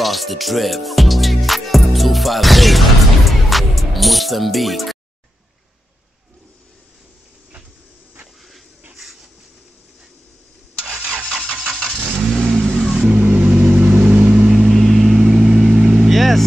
starts the drip. 258, Mozambique. Yes!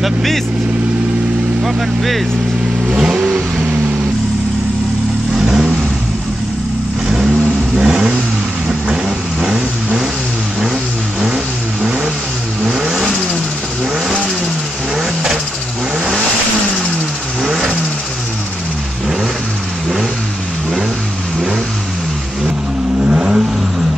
The beast! Fucking beast!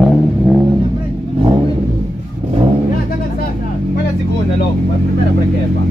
Dai, dai, dai, Fai la seconda, no, ma la prima perché fa?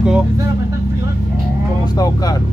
Ficou, como está o carro.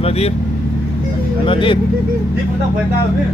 Nadir. Nadir.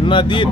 Nadir.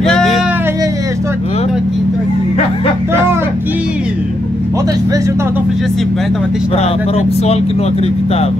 Yeah, yeah, yeah, estou aqui, estou aqui, estou aqui. Estou aqui! Outras vezes eu estava tão feliz assim, porque eu estava Para, testando. para o pessoal que não acreditava.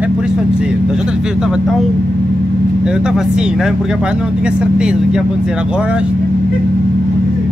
É por isso que eu dizer. Das outras vezes eu estava tão. Eu estava assim, né? Porque pá, não tinha certeza do que ia acontecer. Agora.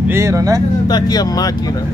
Viram, né? Está aqui a máquina.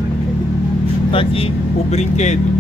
Está aqui o brinquedo.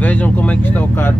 Vejam como é que está o carro.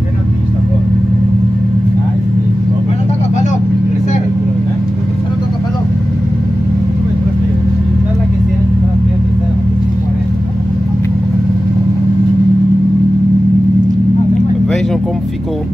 Vejam como ficou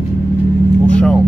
o chão.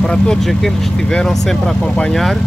Para todos aqueles que estiveram sempre a acompanhar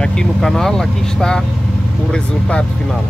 aqui no canal, aqui está o resultado final.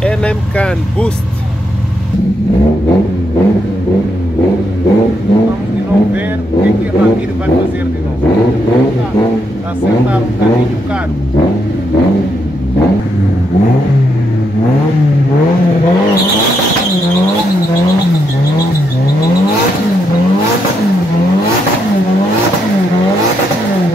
NMCAN Boost. Vamos de novo ver o que, é que a Ramiro vai fazer de novo. Está acertar um bocadinho caro. carro.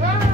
Woo!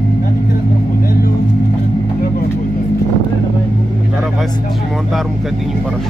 vai se desmontar um bocadinho para o.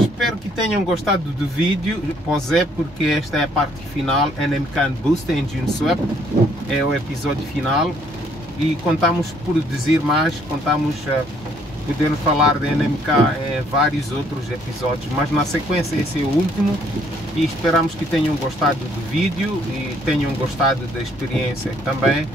Espero que tenham gostado do vídeo, pois é, porque esta é a parte final, NMK Boost Engine Swap, é o episódio final e contamos por dizer mais, contamos eh, uh, poder falar de NMK em vários outros episódios, mas na sequência esse é o último e esperamos que tenham gostado do vídeo e tenham gostado da experiência também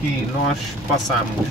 que nós passamos.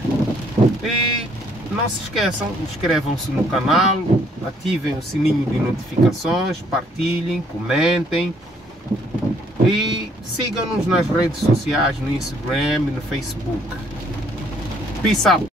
E não se esqueçam, inscrevam-se no canal, ativem o sininho de notificações, partilhem, comentem e sigam-nos nas redes sociais, no Instagram e no Facebook. Peace out!